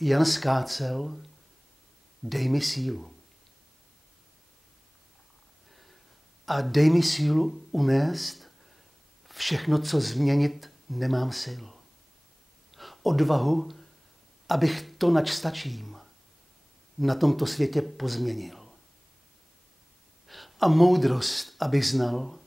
Jan skácel, dej mi sílu. A dej mi sílu unést všechno, co změnit nemám sil. Odvahu, abych to, nač stačím, na tomto světě pozměnil. A moudrost, abych znal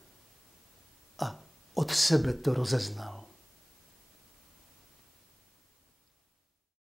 a od sebe to rozeznal.